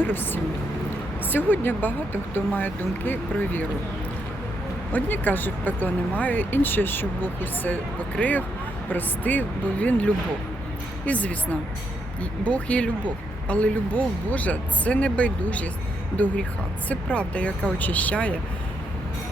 Мир усім. Сьогодні багато хто має думки про віру. Одні кажуть, пекла немає, інші, що Бог усе покрив, простив, бо він любов. І звісно, Бог є любов, але любов Божа це не байдужість до гріха, це правда, яка очищає,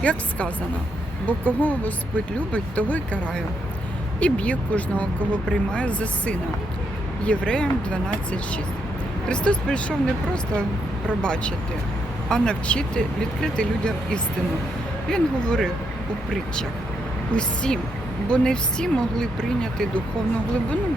як сказано, бо кого Господь любить, того й карає, і б'є кожного, кого приймає за сина. Євреям 12.6. Христос прийшов не просто пробачити, а навчити відкрити людям істину. Він говорив у притчах усім, бо не всі могли прийняти духовну глибину,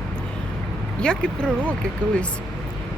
як і пророки колись.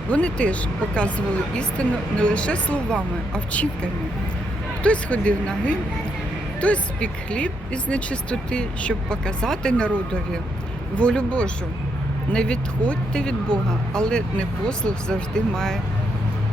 Вони теж показували істину не лише словами, а вчинками. Хтось ходив нагим, хтось спік хліб із нечистоти, щоб показати народові волю Божу. Не відходьте від Бога, але непослух завжди має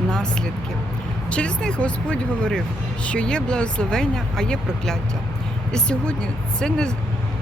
наслідки. Через них Господь говорив, що є благословення, а є прокляття. І сьогодні це не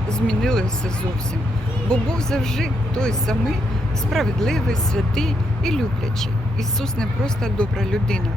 змінилося зовсім, бо Бог завжди той самий справедливий, святий і люблячий. Ісус не просто добра людина,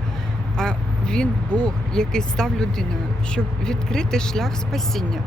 а Він Бог, який став людиною, щоб відкрити шлях спасіння.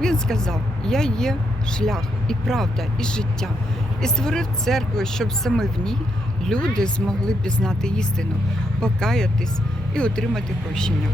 Він сказав: Я є шлях і правда, і життя, і створив церкву, щоб саме в ній люди змогли пізнати істину, покаятись і отримати прощення.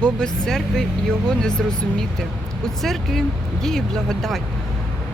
Бо без церкви його не зрозуміти. У церкві діє благодать,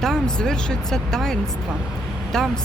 там звершуються таїнства, там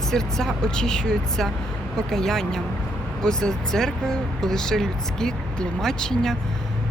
серця очищуються покаянням. Поза церквою лише людські тлумачення,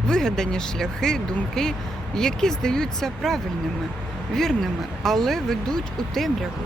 вигадані шляхи, думки, які здаються правильними, вірними, але ведуть у темряву,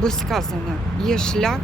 бо сказано, є шлях,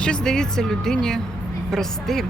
що здається людині простим,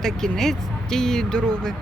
та кінець тієї дороги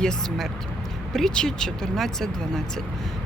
є смерть. Притчі 14.12.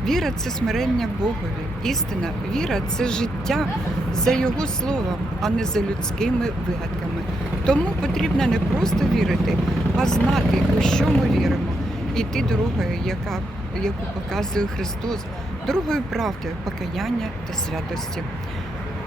Віра це смирення Богові. Істина, віра це життя за Його словом, а не за людськими вигадками. Тому потрібно не просто вірити, а знати, у що ми віримо, і йти дорогою, яка, яку показує Христос, дорогою правди, покаяння та святості.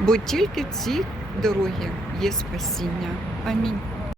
Бо тільки ці дороги є спасіння. Амінь.